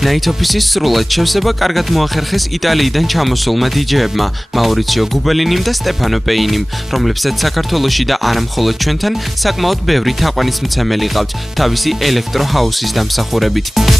Night Office-ის სრულად შევსება კარგად მოახერხეს იტალიიდან ჩამოსულმა დიჯეებმა, მაურიციო გუბელინიმ და სტეფანო პეინიმ, რომლებსაც საქართველოსში და არამხოლოდ ჩვენთან საკმაოდ ბევრი თაყვანისმცემელი ყავთ თავისი ელექტრო ჰაუსის დამსახურებით.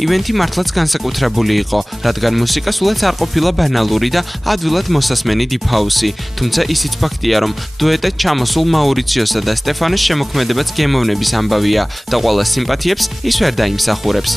ივენთი მართლაც განსაკუთრებული იყო, რადგან მუსიკა სულაც არ ყოფილა ბანალური და ადვილად მოსასმენი დიფაუსი, თუმცა ისიც ფაქტია, რომ დუეტად ჩამოსულ მაურიციოსა და სტეფანოს შემოქმედებაც გემოვნების ამბავია და ყველა სიმპათიებს ის ვერ დაიმსახურებს.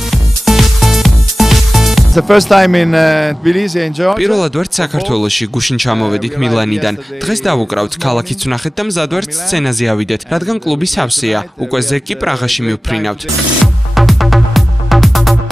The first time in uh, Tbilisi in Georgia. პირველად ვართ საქართველოში, გუშინ ჩამოვედით მილანიდან. დღეს დავუკრავთ ქალაქიც ვნახეთ და მზად ვართ სცენაზე ავიდეთ, რადგან კლუბი სავსეა. უკვე ზეკი პრაღაში მივფრინავთ.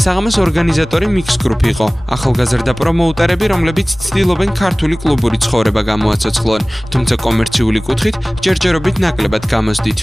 საღამოს ორგანიზატორი Mix Group იყო, ახალგაზრდა პრომოუტერები, რომლებიც ცდილობენ ქართული კლუბური ცხოვრება გამოაცოცხლონ, თუმცა კომერციული კუთხით ჯერჯერობით ნაკლებად გამოსდით.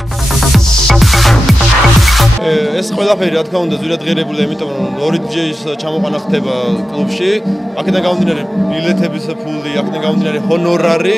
ეს ყველაფერი რა თქმა უნდა ზვირადღირებულია, იმიტომ რომ ორი DJ-ის ჩამოყანა ხდება კლუბში, აქედან გამომდინარე ბილეთების ფული, აქედან გამომდინარე ჰონორარი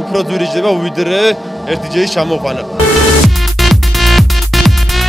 უფრო ზვირიჯდება ვიდრე ერთ DJ-ის ჩამოყანა.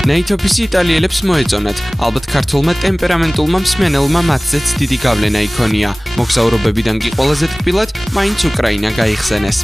ნეითოფისი იტალიელებს მოეწონათ. ალბათ ქართულმა ტემპერამენტულმა მსმენელმა მათზეც დიდი გავლენა იქონია. მოგზაურობებიდან კი ყველაზე თბილად მაინც უკრაინა გაიხსენეს.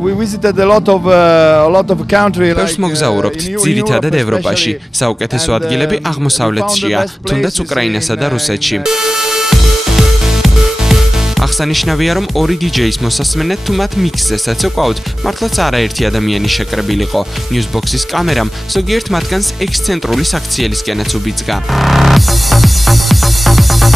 We visited a lot of uh, a lot of country like uh, მოგზაურობთ ძირითადად ევროპაში. საუკეთესო ადგილები uh, აღმოსავლეთშია, თუნდაც უკრაინასა და რუსეთში. აღსანიშნავია, რომ ორი DJ-ის მოსასმენად თუ მათ მიქსზესაც უკავთ, მართლაც არაერთი ადამიანი შეკრებილიყო. Newsbox-ის კამერამ ზოგიერთ მათგანს ექსცენტრული საქციელისკენაც უბიძგა.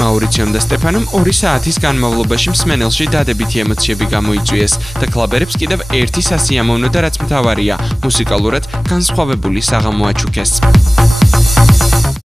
მაურიციომ და სტეფანომ 2 საათის განმავლობაში მსმენელში დადებითი ემოციები გამოიწვიეს და კლაბერებს კიდევ ერთი სასიამოვნო და რაც მთავარია, მუსიკალურად განსხვავებული საღამო აჩუქეს.